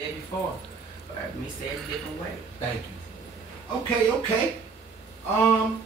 said before. But let me say it a different way. Thank you. Okay, okay. Um,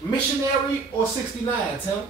missionary or 69, Tim?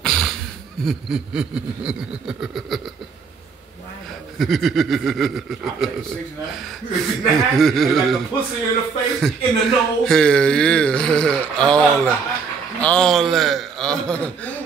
Why those? I'll 69. 69? like a pussy in the face, in the nose. Hell yeah. All that. All that. Uh,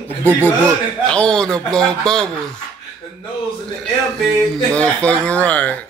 bu- bu- bu- I want to blow bubbles. The nose in the air bed. Motherfucking right.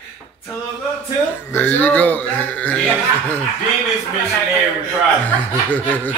Tongue up, Tim. There you go. Then it's missionary problem.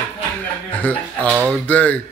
All day.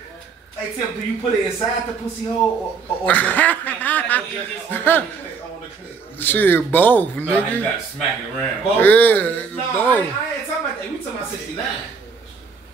Hey, Tim, do you put it inside the pussy hole or, or, or just on the clit? Shit, both, No, you nigga. gotta smack it around. Both? Yeah, no, both. ain't- I ain't talking about that. We talking about 69.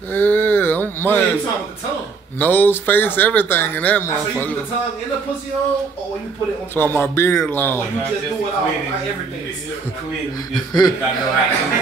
Yeah, I'm Man, we man. talking about the tongue. Nose, face, uh, everything in that So you put the motherfucker. tongue in the pussy hole or you put it on That's why my beard Or long. you just do it all, clean like You everything. just clean. We just gotta know how to do it.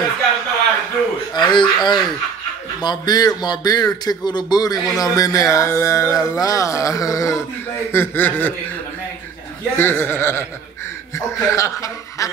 Just gotta know how to do it. Hey, hey, my beard, my beard tickle the booty when I'm in there. They're doing, American Job. Yes. Okay, okay. You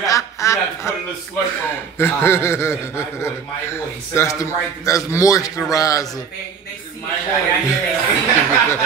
have, you have to put a little slurp on ah, it. Alright, my boy, my boy. He said That's the right to that's me. moisturizer. They, they see my boy. I hear they see it.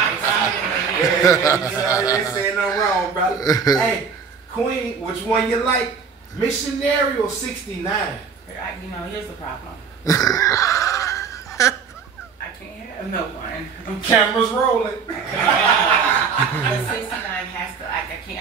They see it. Yeah, you saying nothing wrong, brother. hey, Queen, which one you like? Missionary or 69? I- You know, here's the problem. I can't have no one. Cameras rolling. The 69 has to. I, I can't.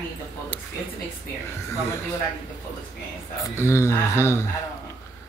I need. The full experience. It's an experience. If I'm gonna do it, I need the full experience. So I, I, don't, I don't.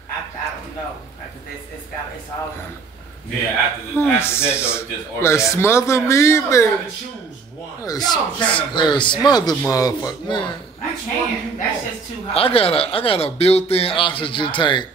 I, I don't know because it's, it's got. It's all. Then after, the, after that, though, it just Like smother me, Y'all baby. choose one. Y'all s- trying to break uh, smother motherfucker, man. I can't. That's? Just too hard. I got a I got a built-in oxygen tank.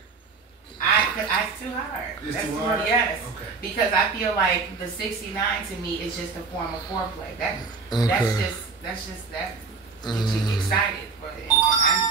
I, cause I, it's too hard. It's That's too too hard? hard. Yes. Okay. Because I feel like the 69 to me is just a form of foreplay. That okay. that's just that's just that gets you Mm. excited for it. And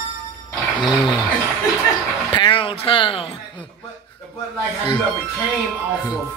Mm. Pound town. But, but like, have you ever came off of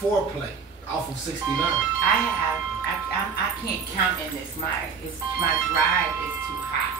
foreplay, off of 69? I have I, I'm, I can't count in this. My it's my drive is too high.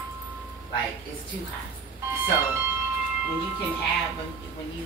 Like it's too high. So when you can have when when you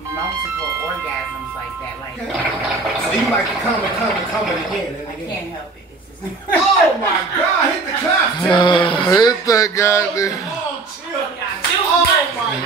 multiple orgasms like that, like So you like to come and come and come and again and I again. can't help it. It's just Oh my God! Hit the clap. Uh, hit that goddamn. Oh, chill. Oh my God.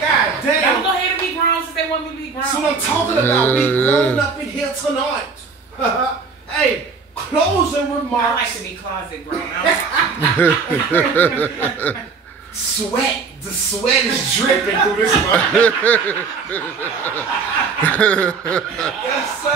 God Let them damn. go ahead and be grown since they want me to be grown. That's what I'm talking about. We Yeah, grown up in here tonight. hey, closing remarks. I like remarks. to be closet grown. I'm, Sweat. The sweat is dripping through this one. yes, sir.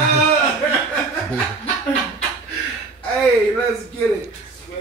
hey, let's get it.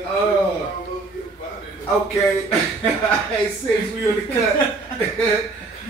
Uh, okay. hey, six, we in the cut.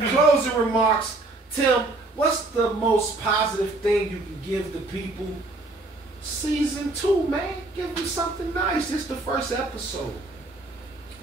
Closing remarks. Tim, what's the most positive thing you can give the people? Season two, man. Give them something nice. It's the first episode.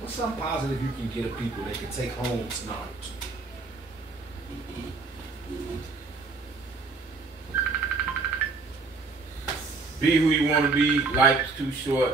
What's something positive you can give the people they can take home tonight? Be who you want to be. Life's too short.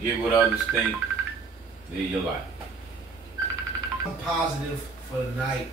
Get what others think. Live your life. I'm positive for the night.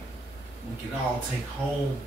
We can all take home.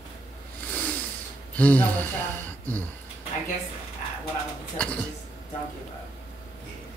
you know what, y'all? I guess uh, what I want to tell you is don't give up.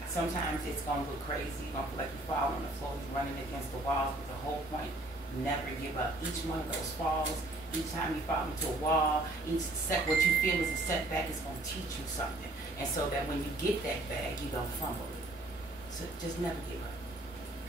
Sometimes it's going to look crazy. You're going to feel like you fall on the floor, you're running against the walls, but the whole point, never give up. Each one of those falls, each time you fall into a wall, each set, what you feel is a setback is going to teach you something. And so that when you get that bag, you don't fumble it. So just never give up.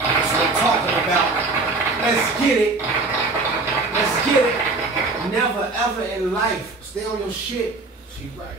That's what I'm talking about. Let's get it. Let's get it. Never ever in life stay on your shit. She right.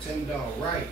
Tim Dog right.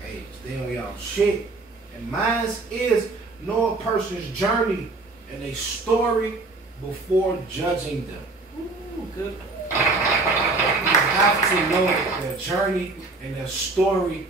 Hey, stay on y'all shit. And mine is know a person's journey and a story before judging them. Ooh, good. You have to know their journey and their story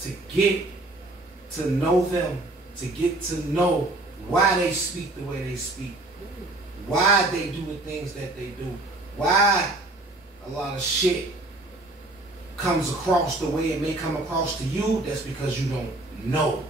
to get to know them, to get to know why they speak the way they speak, why they do the things that they do, why a lot of shit comes across the way it may come across to you. That's because you don't know.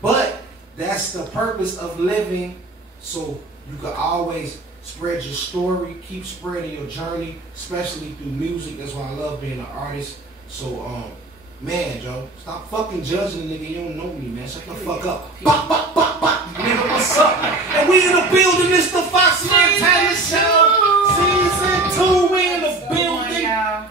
But that's the purpose of living. So you can always spread your story, keep spreading your journey, especially through music. That's why I love being an artist. So um, man, Joe, stop fucking judging the nigga. You don't know me, man. Shut the fuck up. Bop, bop, bop, Nigga, what's up? And we in the building. It's the Fox Montana Show. Season two. We in the What's going on, building.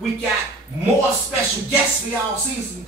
We got more special guests for y'all season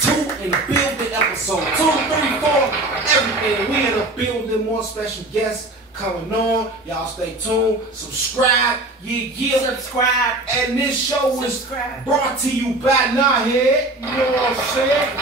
two in the building, episode two, three, four, everything. We in the building, more special guests coming on. Y'all stay tuned, subscribe, yeah, yeah. Subscribe. And this show is brought to you by Knothead. You know what I'm saying?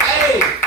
Hey, Solo Dolo Hood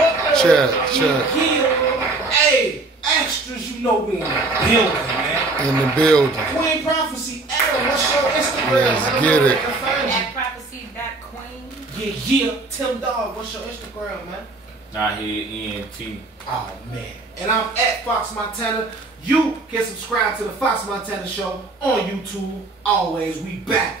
Report. Check, check. Yeah. Hey, extras, you know we in the building, man. In the building. Queen Prophecy, Adam, what's your Instagram? Let's get it. they can At prophecy dot queen. Yeah, yeah. Tim Dog, what's your Instagram, man? Knothead, ENT. Oh man. And I'm at Fox Montana. You can subscribe to the Fox Montana Show on YouTube. Always, we back.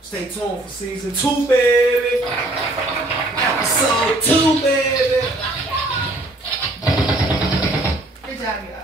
Stay tuned for season two, baby. Episode two, जाएंगे